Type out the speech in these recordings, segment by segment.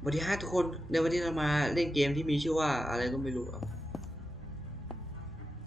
สวัสดีฮะทุกคนในวันนี้เรามาเล่นเกมที่มีชื่อว่าอะไรก็ไม่รู้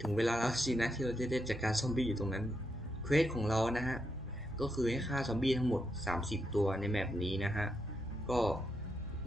ถึงเวลาแล้วสินะที่เราจะได้จัดการซอมบี้อยู่ตรงนั้นเควสของเรานะฮะก็คือให้ฆ่าซอมบี้ทั้งหมด 30 ตัวในแมปนี้นะฮะก็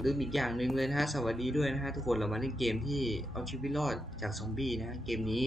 ลืมอีกอย่างหนึ่งเลยนะฮะสวัสดีด้วยนะฮะทุกคนเรามาเล่นเกมที่เอาชีวิตรอดจากซอมบี้นะฮะเกมนี้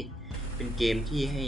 เป็นเกมที่ให้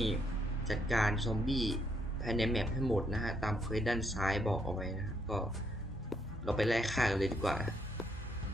จัดการซอมบี้ภายในแมปให้หมดนะฮะตามเควสด้านซ้ายบอกเอาไว้นะฮะก็เราไปไล่ฆ่ากันเลยดีกว่า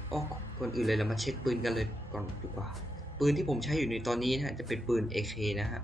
นะอ๋อคนอื่นเลยเรามาเช็คปืนกันเลยก่อนดีกว่า ปืนที่ผมใช้อยู่ในตอนนี้นะฮะจะเป็นปืน AK นะฮะ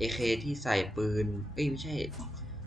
AK ที่ใส่ปืนเอ้ยไม่ใช่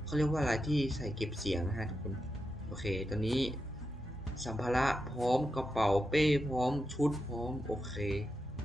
เขาเรียกว่าอะไรที่ใส่เก็บเสียงนะฮะทุกคนโอเคตอนนี้สัมภาระพร้อมกระเป๋าเป้พร้อมชุดพร้อมโอเค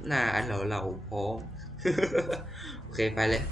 หน้าอันเราเราพร้อมโอเคไปเลย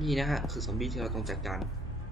นี่นะฮะคือซอมบี้ที่เราต้องจัดการ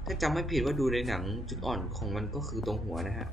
ถ้าจำไม่ผิดว่าดูในหนังจุดอ่อนของมันก็คือตรงหัวนะฮะ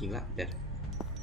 ยิงละเด็ด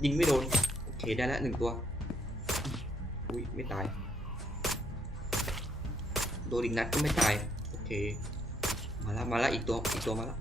ยิงไม่โดน โอเคได้แล้วหนึ่งตัว อุ้ยไม่ตาย โดนอีกนัดก็ไม่ตาย โอเค มาละมาละอีกตัวอีกตัวมาละ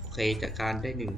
โอเคจัดการได้หนึ่ง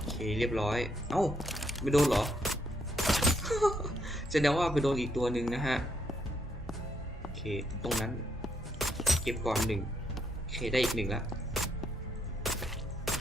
โอเคเรียบร้อย เอ้าไม่โดนเหรอแสดงว่าไปโดนอีกตัวหนึ่งนะฮะ โอเค ตรงนั้น เก็บก่อนหนึ่งโอเคได้อีกหนึ่งละ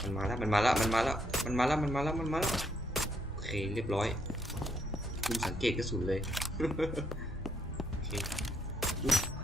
มันมาแล้วมันมาแล้วมันมาแล้วมันมาแล้วมันมาแล้วมันมาแล้วโอเคเรียบร้อยคุณสังเกตกระสุนเลยโอเค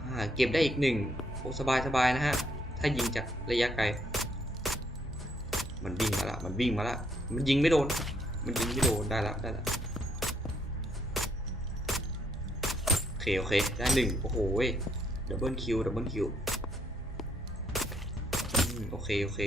อ่าเก็บได้อีกหนึ่งโอ้สบายสบายนะฮะถ้ายิงจากระยะไกล มันวิ่งมาละมันวิ่งมาละมันยิงไม่โดน มันยิงไม่โดนได้ละได้ละโอเคโอเคได้หนึ่งโอ้โหดับเบิลคิวดับเบิลคิวโอเคโอเค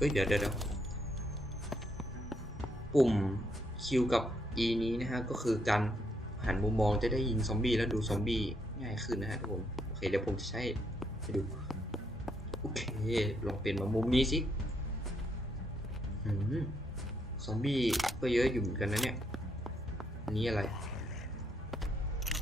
เฮ้ยเดี๋ยวเดี๋ยวเดี๋ยวปุ่ม Q กับ E นี้นะฮะก็คือการหันมุมมองจะได้ยิงซอมบี้แล้วดูซอมบี้ง่ายขึ้นนะฮะทุกคนโอเคเดี๋ยวผมจะใช้ให้ดูโอเคลองเปลี่ยนมามุมนี้สิซอมบี้ก็เยอะอยู่เหมือนกันนะเนี่ยนี้อะไร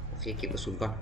โอเคเก็บกระสุนก่อน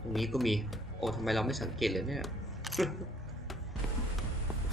ตรงนี้ก็มีโอ้ทำไมเราไม่สังเกตเลยเนี่ย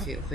เคโอเค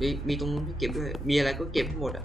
มีมีตรงนู้นให้เก็บด้วย มีอะไรก็เก็บให้หมดอะ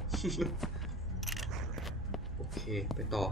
โอเคไปต่อ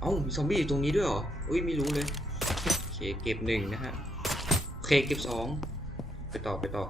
เอ้ามีซอมบี้อยู่ตรงนี้ด้วยเหรอ อุ้ยไม่รู้เลย โอเคเก็บหนึ่งนะฮะ โอเคเก็บสองไปต่อไปต่อ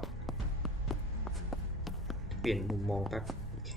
เปลี่ยนมุมมองแป๊บโอเค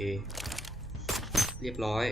เรียบร้อย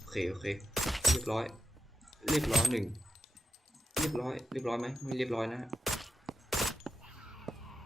โอเคโอเค เรียบร้อย เรียบร้อยหนึ่ง รียบร้อยเรียบร้อยไหมไม่เรียบร้อยนะฮะ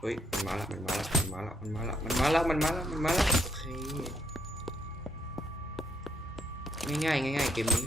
เฮ้ยมันมาละมันมาละมันมาละมันมาละมันมาละมันมาละมันมาละโอเคง่ายๆง่ายๆเกมนี้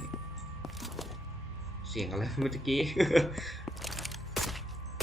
เสียงอะไรเมื่อกี้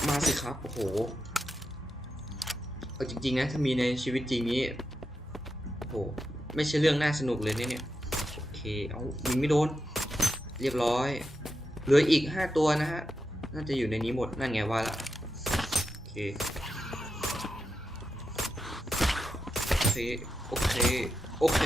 มาสิครับ โอ้โหเอาจริงๆนะถ้ามีในชีวิตจริงนี้โอ้โหไม่ใช่เรื่องน่าสนุกเลยเนี่ยเนี่ยโอเคเอายิงไม่โดน เรียบร้อย เหลืออีกห้าตัวนะฮะ น่าจะอยู่ในนี้หมด นั่นไงว่าละโอเค โอเค โอเค โอเค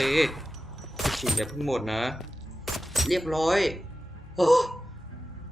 กระสุนอย่าเพิ่งหมดนะ เรียบร้อย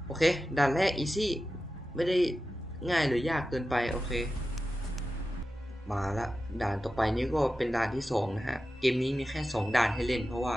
โอเค ด่านแรกอีซี่ ไม่ได้ง่ายหรือยากเกินไป โอเค มาละ ด่านต่อไปนี้ก็เป็นด่านที่สองนะฮะ เกมนี้มีแค่สองด่านให้เล่นเพราะว่า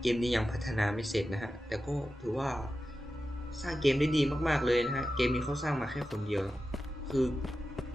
เกมนี้ยังพัฒนาไม่เสร็จนะฮะ แต่ก็ถือว่า สร้างเกมได้ดีมากๆเลยนะฮะเกมนี้เขาสร้างมาแค่คนเดียว คือ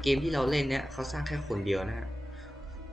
เกมที่เราเล่นเนี่ยเขาสร้างแค่คนเดียวนะฮะ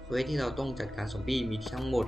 เควสที่เราต้องจัดการซอมบี้มีทั้งหมด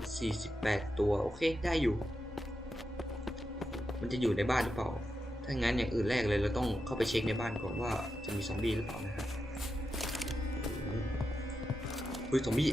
48 ตัวโอเคได้อยู่ มันจะอยู่ในบ้านหรือเปล่า ถ้างั้นอย่างอื่นแรกเลยเราต้องเข้าไปเช็คในบ้านก่อนว่าจะมีซอมบี้หรือเปล่านะฮะเฮ้ยซอมบี้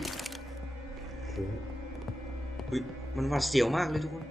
โอ้โหเฮ้ยมันหวาดเสียวมากเลยทุกคน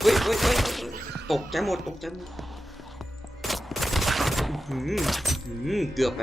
เฮ้ยเฮ้ยเฮ้ยตกใจหมดตกใจหมดหืออื้อหือเกือบไป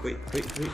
เฮ้ยเฮ้ยเฮ้ย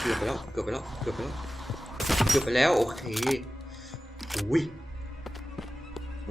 เกือบไปแล้วเกือบไปแล้วเกือบไปแล้วเกือบไปแล้วโอเคอุ้ย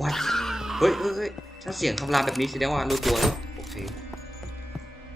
วัดเฮ้ยเฮ้ยถ้าเสียงคำรามแบบนี้แสดงว่ารู้ตัวแล้วโอเค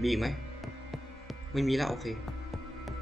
มีอีกไหมไม่มีแล้วโอเค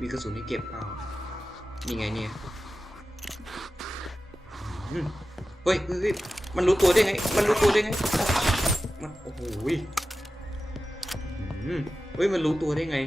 มีกระสุนให้เก็บเปล่านี่ไงเนี่ย เฮ้ยเฮ้ยมันรู้ตัวได้ไง มันรู้ตัวได้ไงมันโอ้โหยเฮ้ยมันรู้ตัวได้ไง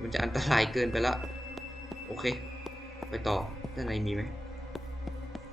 มันจะอันตรายเกินไปละ โอเค ไปต่อด้านในมีไหม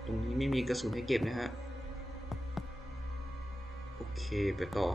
ตรงนี้ไม่มีกระสุนให้เก็บนะฮะ โอเคไปต่อ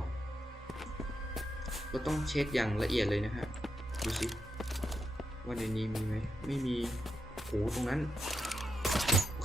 ก็ต้องเช็คอย่างละเอียดเลยนะฮะ ดูสิว่าในนี้มีไหม ไม่มีโหตรงนั้น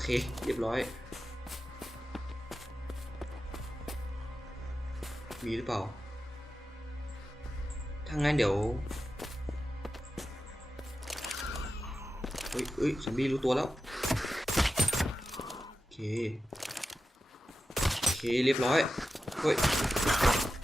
เค เรียบร้อย มีหรือเปล่า ถ้างั้นเดี๋ยวเฮ้ยเฮ้ยซอมบี้รู้ตัวแล้ว โอเค โอเค เรียบร้อย เฮ้ย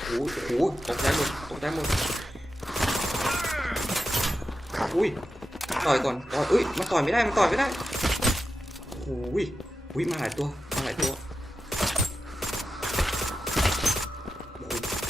โอ้โหโอ้โหตกใจหมดตกใจหมดอุ้ยต่อยก่อนต่อยอุ้ยมันต่อยไม่ได้มันต่อยไม่ได้ โอ้ยอุ้ยมาหลายตัวมาหลายตัว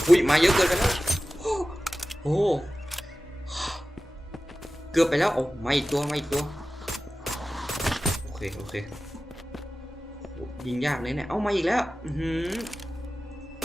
อุ้ยมาเยอะเกินไปแล้วโอ้โหเกือบไปแล้วโอ้มาอีกตัวมาอีกตัวโอเคโอเคยิงยากเลยเนี่ยเอามาอีกแล้วอื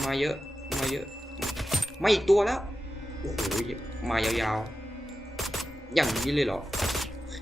มาเยอะมาเยอะมาอีกตัวแล้วโอ้โหมายาวๆอย่างนี้เลยเหรอโอเค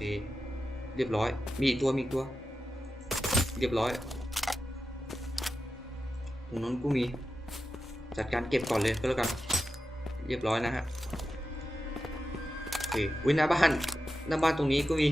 เรียบร้อย มีอีกตัวมีอีกตัว เรียบร้อยตรงนั้นกูมี จัดการเก็บก่อนเลยก็แล้วกัน เรียบร้อยนะฮะโอเคอุ้ยหน้าบ้านหน้าบ้านตรงนี้ก็มี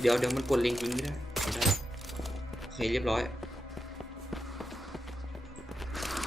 เดี๋ยวเดี๋ยวมันกดเล็งยิงไม่ได้ไม่ได้โอเคเรียบร้อย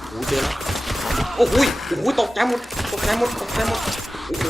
โอ้หเจอแล้วโอ้โหยโอ้โหตกใจหมดตกใจหมดตกใจหมดโอ้โห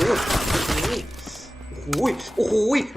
โอ้โหโอ้โห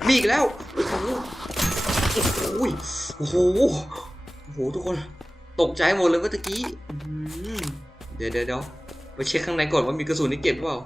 มีอีกแล้วโอ้โห โอ้โหโอ้โหโอ้โหทุกคนตกใจหมดเลยเมื่อกี้เดี๋ยวเดี๋ยวเดี๋ยวไปเช็คข้างในก่อนว่ามีกระสุนที่เก็บหรือเปล่า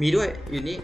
มีด้วยอยู่นี่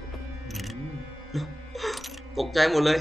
ตกใจหมดเลย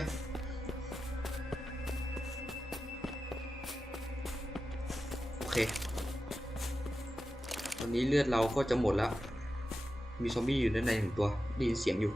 โอเค ตอนนี้เลือดเราก็จะหมดแล้ว มีซอมบี้อยู่ด้านในหนึ่งตัวได้ยินเสียงอยู่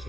เค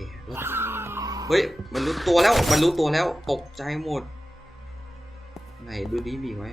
เฮ้ย มันรู้ตัวแล้ว มันรู้ตัวแล้ว ตกใจหมด ไหนดูดีมีไหม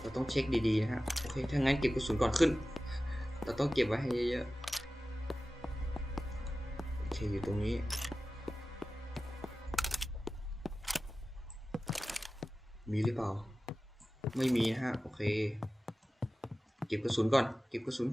เราต้องเช็คดีๆนะฮะ โอเค ถ้างั้นเก็บกระสุนก่อนขึ้น เราต้องเก็บไว้ให้เยอะๆ โอเค อยู่ตรงนี้ มีหรือเปล่า ไม่มีนะฮะ โอเค เก็บกระสุนก่อน เก็บกระสุน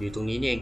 อยู่ตรงนี้นี่เอง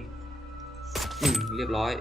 อืมเรียบร้อย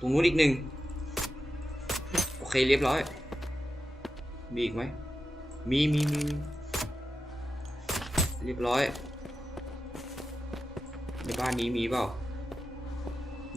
ตรงนู้นอีกหนึ่งโอเคเรียบร้อย มีอีกไหมมีมีมีมีเรียบร้อย ในบ้านนี้มีเปล่า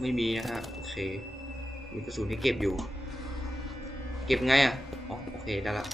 ไม่มีนะฮะโอเค มีกระสุนให้เก็บอยู่ เก็บไงอะ อ๋อโอเคได้ละ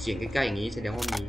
เสียงใกล้ๆอย่างนี้แสดงว่ามี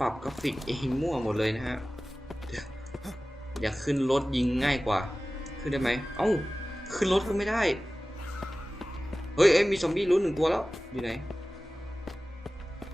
ปรับกราฟิกเองมั่วหมดเลยนะฮะอยากขึ้นรถยิงง่ายกว่า ขึ้นได้ไหมเอ้า ขึ้นรถก็ไม่ได้ เฮ้ยเอ้ยมีซอมบี้รู้หนึ่งตัวแล้ว อยู่ไหน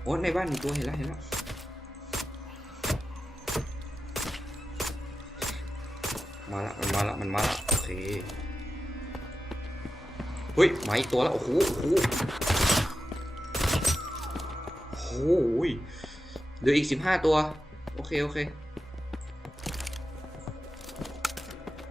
โอ้ในบ้านหนึ่งตัวเห็นแล้วเห็นแล้วมาละมันมาละมันมาละโอเคเฮ้ยมาอีกตัวแล้วโอ้โหโอ้โหโอ้โห เหลืออีกสิบห้าตัว โอเค โอเค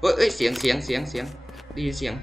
เฮ้ยเสียงเสียงเสียงเสียงดีเสียง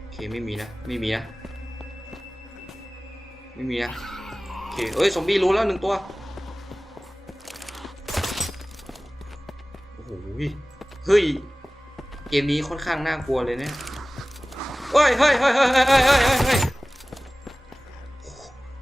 โอเคไม่มีนะไม่มีนะไม่มีนะโอเคเอ้ยซอมบี้รู้แล้วหนึ่งตัวโอ้โหเฮ้ยเกมนี้ค่อนข้างน่ากลัวเลยเนี่ยเฮ้ยเฮ้ยเฮ้ยเฮ้ยเฮ้ยเฮ้ย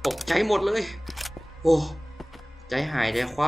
ตกใจหมดเลย โอ้ ใจหายใจคว่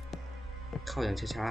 ำเข้าอย่างช้า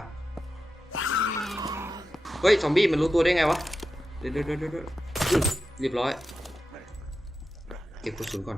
ๆ เฮ้ย ซอมบี้มันรู้ตัวได้ไงวะ เดี๋ยวเดี๋ยวเดี๋ยวเดี๋ยวอื้อเรียบร้อย เก็บกระสุนก่อน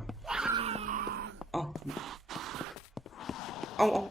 เอ้า เอ้าเอ้า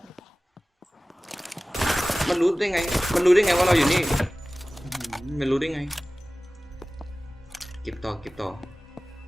มันรู้ได้ไง มันรู้ได้ไงว่าเราอยู่นี่อื้อหือมันรู้ได้ไง เก็บต่อ เก็บต่อ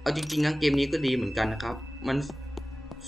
เอาจริงๆนะเกมนี้ก็ดีเหมือนกันนะครับ มัน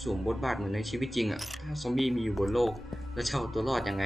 สวมบทบาทเหมือนในชีวิตจริงอะถ้าซอมบี้มีอยู่บนโลก แล้วจะเอาตัวรอดยังไง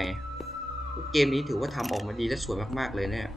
เกมนี้ถือว่าทำออกมาดีและสวยมากๆเลยเนี่ย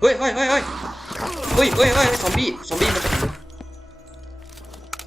เฮ้ยเฮ้ยเฮ้ยเฮ้ยเฮ้ยเฮ้ยเฮ้ยซอมบี้ ซอมบี้มาจากไหน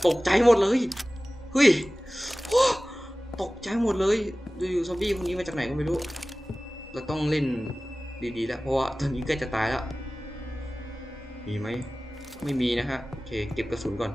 ตกใจหมดเลย เฮ้ยตกใจหมดเลยอยู่ซอมบี้คนนี้มาจากไหนก็ไม่รู้ เราต้องเล่นดีๆแล้ว เพราะว่าตอนนี้ใกล้จะตายแล้ว มีไหม ไม่มีนะฮะ โอเค เก็บกระสุนก่อน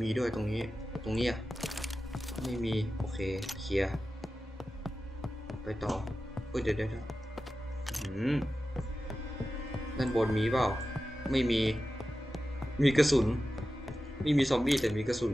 มีด้วยตรงนี้ ตรงนี้อะ ไม่มี โอเค เคลียร์ ไปต่อเอ้ยเดี๋ยวเดี๋ยวหืมด้านบนมีเปล่า ไม่มี มีกระสุน ไม่มีซอมบี้แต่มีกระสุน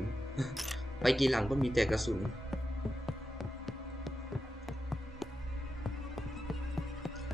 ไปกี่หลังก็มีแต่กระสุน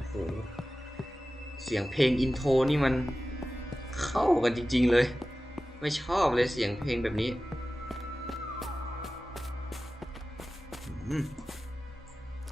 โหเสียงเพลงอินโทรนี่มัน เข้ากันจริง ๆ เลย ไม่ชอบเลยเสียงเพลงแบบนี้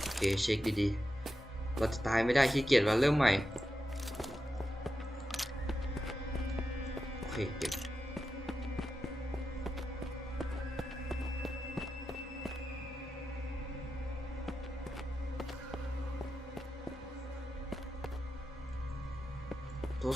โอเคเช็คดีๆเราจะตายไม่ได้ขี้เกียจเราเริ่มใหม่โอเคเก็บ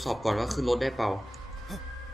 สอบก่อนว่าขึ้นรถได้เปล่า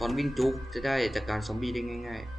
ตอนวิ่งจุกจะได้จัดการซอมบี้ได้ง่ายๆ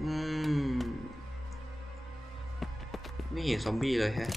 อืม ไม่เห็นซอมบี้เลยแฮะ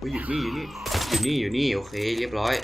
อุ๊ยอยู่นี่อยู่นี่อยู่นี่อยู่นี่โอเคเรียบร้อย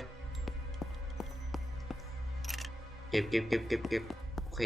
เก็บเก็บเก็บเก็บเก็บโอเค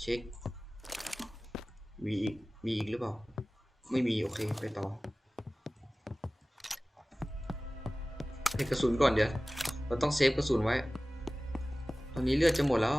เช็ค มีอีกมีอีกหรือเปล่า ไม่มีโอเคไปต่อ ให้กระสุนก่อนเดี๋ยวเราต้องเซฟกระสุนไว้ ตอนนี้เลือดจะหมดแล้ว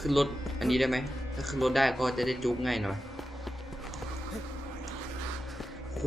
ขึ้นรถอันนี้ได้ไหมถ้าขึ้นรถได้ก็จะได้จุกง่ายหน่อยโห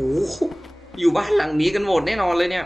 อยู่บ้านหลังนี้กันหมดแน่นอนเลยเนี่ย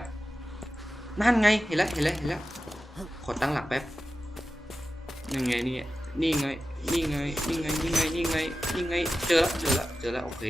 นั่นไง เห็นแล้ว เห็นแล้ว เห็นแล้ว ขอตั้งหลักแป๊บนี่ไง นี่ไง นี่ไง นี่ไง นี่ไง นี่ไง นี่ไง นี่ไง เจอแล้ว เจอแล้ว เจอแล้ว โอเค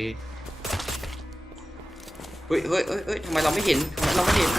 เฮ้ยเฮ้ยเฮ้ยเฮ้ยทำไมเราไม่เห็นทำไมเราไม่เห็น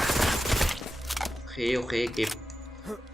โอเค โอเค เก็บ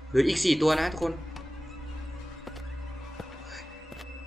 เหลืออีกสี่ตัวนะทุกคน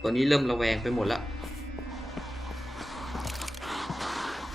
ตอนนี้เริ่มระแวงไปหมดละ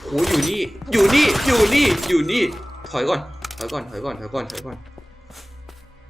โอ้อยู่นี่ อยู่นี่ อยู่นี่ อยู่นี่ ถอยก่อน ถอยก่อน ถอยก่อน ถอยก่อน ถอยก่อน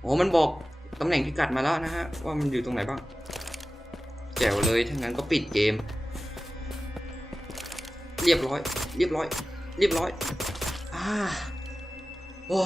อ๋อ มันบอกตำแหน่งพิกัดมาแล้วนะฮะ ว่ามันอยู่ตรงไหนบ้าง แจ๋วเลย ถ้างั้นก็ปิดเกม เรียบร้อย เรียบร้อย เรียบร้อยอ่าโอ้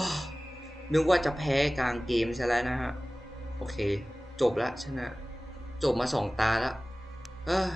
นึกว่าจะแพ้กลางเกมซะแล้วนะฮะ โอเค จบละชนะ จบมาสองตาแล้วเออ